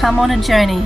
come on a journey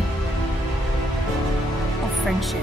of friendship.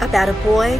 About a boy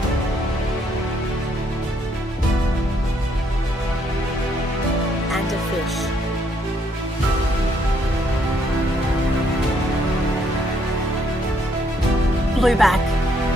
and a fish. Blueback,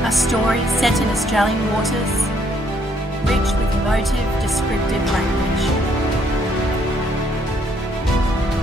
a story set in Australian waters, rich with emotive, descriptive language.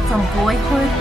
From boyhood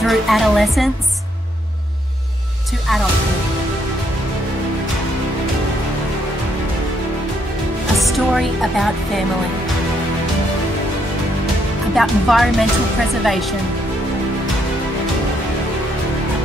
through adolescence to adulthood. A story about family, about environmental preservation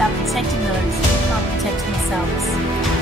about protecting those who can't protect themselves.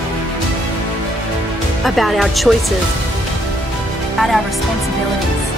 About our choices. About our responsibilities.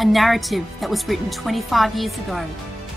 A narrative that was written 25 years ago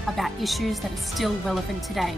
about issues that are still relevant today.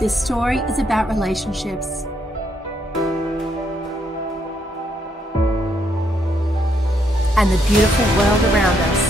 This story is about relationships. And the beautiful world around us.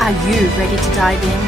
Are you ready to dive in?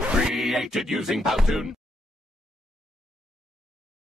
Created using Powtoon.